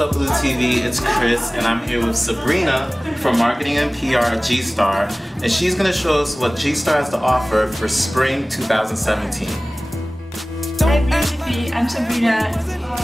What's up, Bleu TV? It's Chris, and I'm here with Sabrina from Marketing and PR at G Star, and she's going to show us what G Star has to offer for spring 2017. Hi BTV, I'm Sabrina,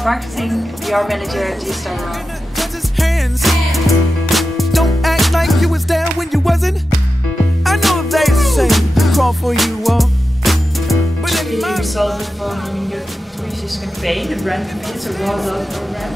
Marketing PR Manager at G Star RAW. Touch his hands. Don't act like you was there when you wasn't. I know they say crawl for you all. But in We my resulted from your previous campaign, the brand campaign, it's a World Love program.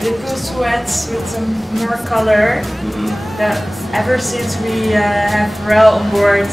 The cool sweats with some more color. That ever since we uh, have Pharrell on board,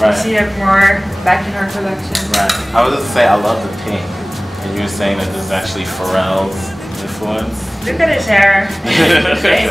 Right. we see it more back in our collection. Right. I was just say I love the pink, and you were saying that this is actually Pharrell's influence. Look at his hair. Okay.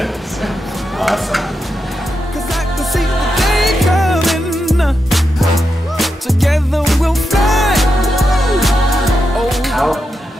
Awesome.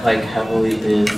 Like heavily is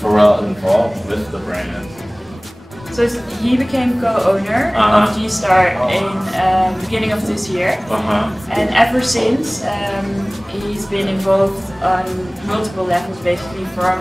Pharrell involved with the brand? So he became co-owner Uh-huh. of G-Star in um, beginning of this year. Uh huh. And ever since, um, he's been involved on multiple levels, basically from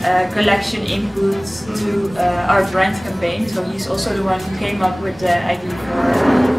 uh, collection inputs to uh, our brand campaign. So he's also the one who came up with the idea for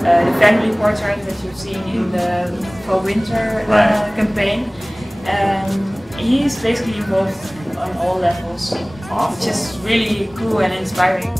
uh, the family portrait that you've seen in the fall winter uh, Right. campaign. Um, he's basically involved on all levels, which Awesome. is really cool and inspiring.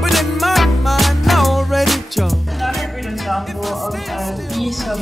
but in my mind, I already. Another good example of a piece of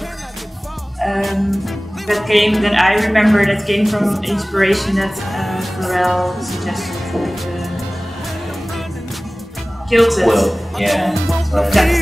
um, that came that I remember that came from inspiration that uh, Pharrell suggested. Uh, Kilted. Will. Yeah. Right. Be right.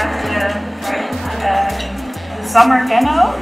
Have the, uh, the summer camo.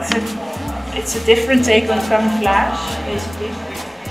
It's a, it's a different take on camouflage, basically.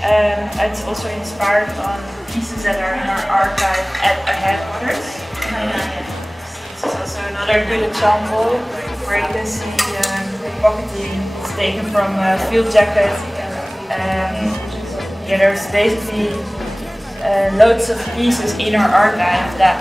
Um, it's also inspired on pieces that are in our archive at our headquarters. This is also another good example where you can see um, pocketing. It's taken from a field jacket. Um, yeah, there's basically uh, loads of pieces in our archive that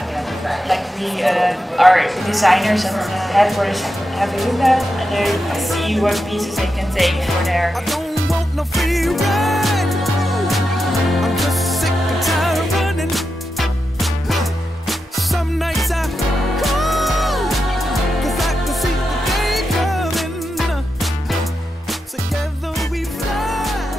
like we uh, our designers and uh, headquarters have a look at and they see what pieces they can take for their